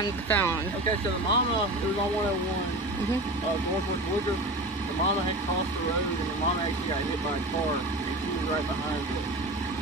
find the fawn. Okay, so the mama, it was on 101, hmm uh, going towards Woodruff. The mama had crossed the road, and the mama actually got hit by a car, and she was right behind it.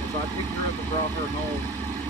And so I picked her up and brought her home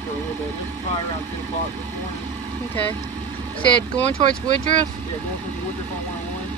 for a little bit. This was probably around 10 o'clock this morning. Okay. Said going towards Woodruff Yeah, going towards Woodruff on 101.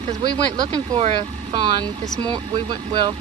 because we went looking for a fawn this morning. We went well.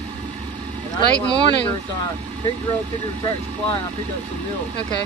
And I Late morning. Her, so I picked her up, took her to Tractor Supply, and I picked up some milk Okay.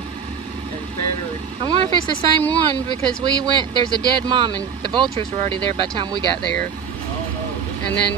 and fed her. I if it's the same one because we went. There's a dead mom and the vultures were already there by the time we got there. And then-.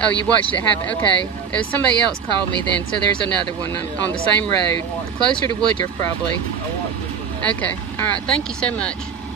Oh, you watched it happen. Okay. it was somebody else called me then, so there's another one on, on the same road, closer to Woodruff probably. Okay. All right. Thank you so much.